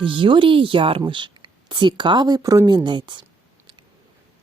Юрій Ярмиш. Цікавий промінець.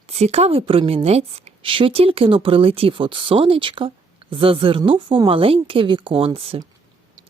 Цікавий промінець, що тільки но прилетів от сонечка, зазирнув у маленьке віконце.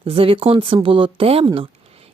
За віконцем було темно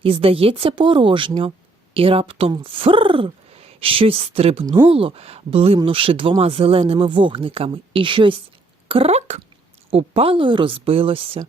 і, здається, порожньо, і раптом фрр, щось стрибнуло, блимнувши двома зеленими вогниками, і щось крак упало і розбилося.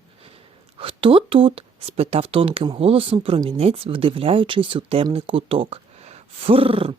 Хто тут? Спитав тонким голосом промінець, вдивляючись у темний куток. Фрр,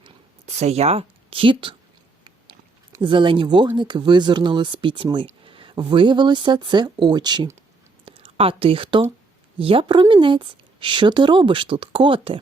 це я, кіт. Зелені вогники визирнули з пітьми. Виявилося, це очі. А ти хто? Я промінець. Що ти робиш тут, коте?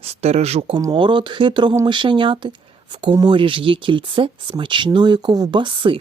Стережу комору від хитрого мишеняти. В коморі ж є кільце смачної ковбаси.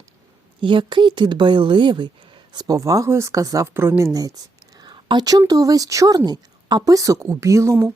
Який ти дбайливий, з повагою сказав промінець. А чом ти увесь чорний, а писок у білому?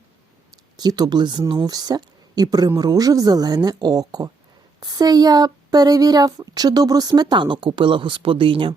Кіт облизнувся і примружив зелене око. Це я перевіряв, чи добру сметану купила господиня.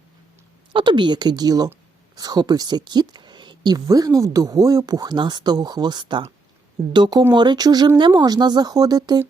А тобі яке діло? схопився кіт і вигнув дугою пухнастого хвоста. До комори чужим не можна заходити.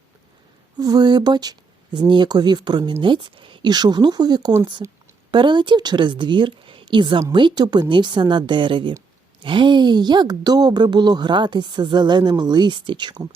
Вибач, зніяковів промінець і шугнув у віконце, перелетів через двір і за мить опинився на дереві. Гей, як добре було гратися зеленим листячком,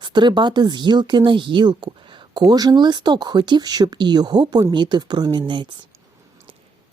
стрибати з гілки на гілку. Кожен листок хотів, щоб і його помітив промінець.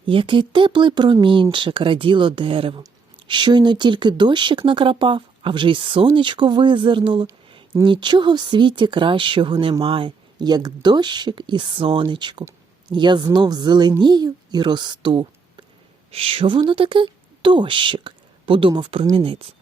Який теплий промінчик раділо дерево. Щойно тільки дощик накрапав, а вже й сонечко визирнуло. Нічого в світі кращого немає, як дощик і сонечко. Я знов зеленію і росту. Що воно таке дощик? подумав промінець.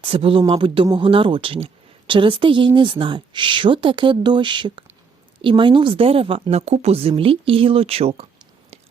Це було, мабуть, до мого народження. Через те я й не знаю, що таке дощик. І майнув з дерева на купу землі і гілочок.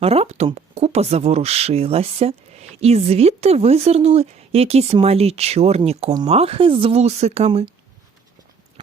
Раптом купа заворушилася, і звідти визирнули якісь малі чорні комахи з вусиками.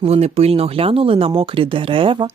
Вони пильно глянули на мокрі дерева,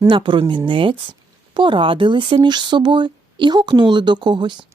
на промінець, порадилися між собою і гукнули до когось.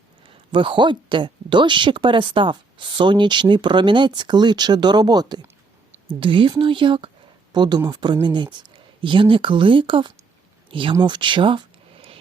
Виходьте, дощик перестав, сонячний промінець кличе до роботи. Дивно як, подумав промінець. Я не кликав, я мовчав.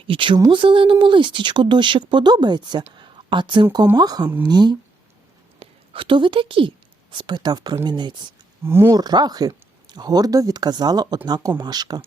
І чому зеленому листічку дощик подобається, а цим комахам ні? Хто ви такі? спитав промінець. Мурахи, гордо відказала одна комашка.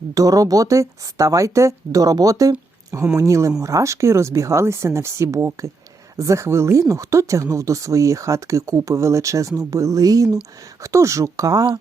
До роботи, ставайте, до роботи. Гомоніли мурашки і розбігалися на всі боки. За хвилину хто тягнув до своєї хатки купи величезну билину, хто жука,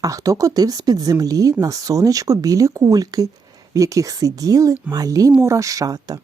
а хто котив з-під землі на сонечко білі кульки, в яких сиділи малі мурашата.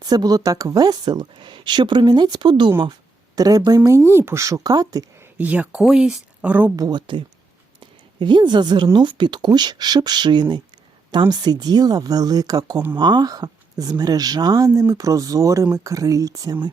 Це було так весело, що промінець подумав треба й мені пошукати якоїсь роботи. Він зазирнув під кущ шипшини. Там сиділа велика комаха з мережаними прозорими крильцями.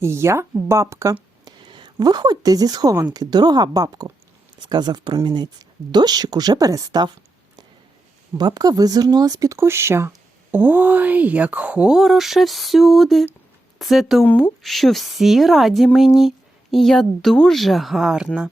Я бабка. Виходьте зі схованки, дорога бабко, сказав промінець. Дощик уже перестав. Бабка визирнула з-під куща. Ой, як хороше всюди. Це тому, що всі раді мені. Я дуже гарна.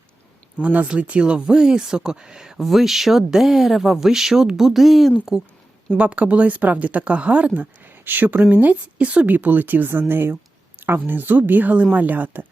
Вона злетіла високо, вище дерева, вище од будинку. Бабка була і справді така гарна, що промінець і собі полетів за нею. А внизу бігали малята.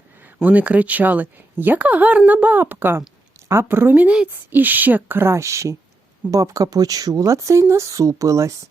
Вони кричали Яка гарна бабка! А промінець іще кращий. Бабка почула це й насупилась.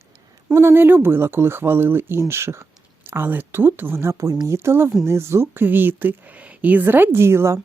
Вона не любила, коли хвалили інших. Але тут вона помітила внизу квіти і зраділа.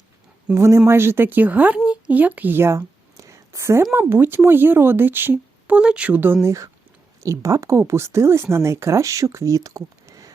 Вони майже такі гарні, як я. Це, мабуть, мої родичі. Полечу до них. І бабка опустилась на найкращу квітку.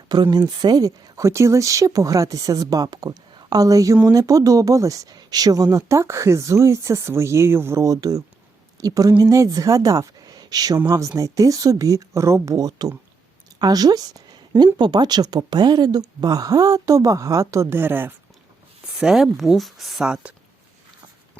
Промінцеві хотілося ще погратися з бабкою, але йому не подобалось, що вона так хизується своєю вродою. І промінець згадав, що мав знайти собі роботу. Аж ось він побачив попереду багато-багато дерев. Це був сад.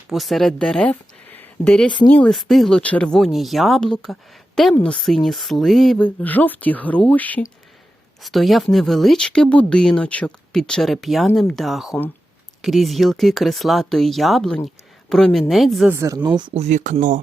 Посеред дерев, де рясніли стигло червоні яблука, темно-сині сливи, жовті груші, стояв невеличкий будиночок під череп'яним дахом. Крізь гілки креслатої яблуні промінець зазирнув у вікно.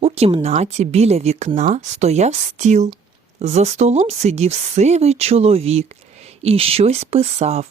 У кімнаті біля вікна стояв стіл. За столом сидів сивий чоловік і щось писав.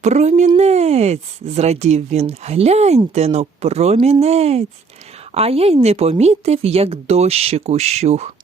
Промінець, зрадів він. Гляньте но, промінець. А я й не помітив, як дощик ущух.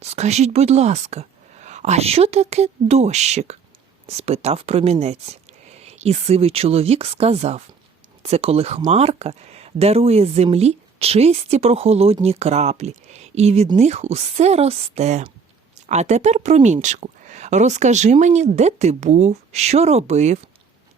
Скажіть, будь ласка, а що таке дощик? спитав промінець. І сивий чоловік сказав це коли хмарка дарує землі чисті прохолодні краплі, і від них усе росте. А тепер, промінчику, розкажи мені, де ти був, що робив.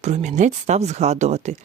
Промінець став згадувати.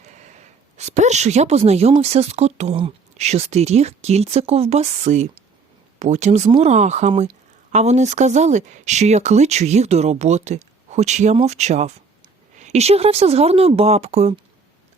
Спершу я познайомився з котом, що стеріг кільце ковбаси, потім з мурахами, а вони сказали, що я кличу їх до роботи, хоч я мовчав. І ще грався з гарною бабкою.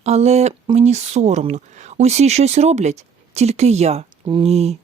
Але мені соромно, усі щось роблять, тільки я ні.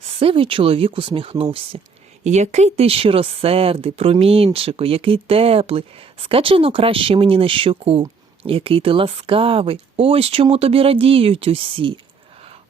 Сивий чоловік усміхнувся. Який ти щиросердий, промінчику, який теплий, скачино краще мені на щоку, який ти ласкавий, ось чому тобі радіють усі.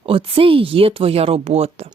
Оце і є твоя робота.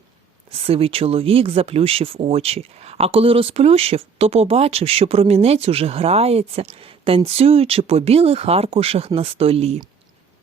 Сивий чоловік заплющив очі, а коли розплющив, то побачив, що промінець уже грається, танцюючи по білих аркушах на столі.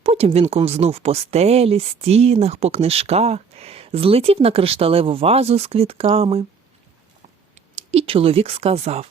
Потім він ковзнув по стелі, стінах, по книжках, злетів на кришталеву вазу з квітками. І чоловік сказав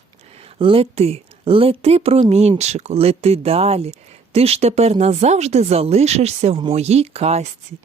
Лети, лети, промінчику, лети далі. Ти ж тепер назавжди залишишся в моїй касті,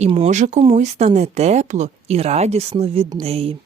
і, може, комусь стане тепло і радісно від неї.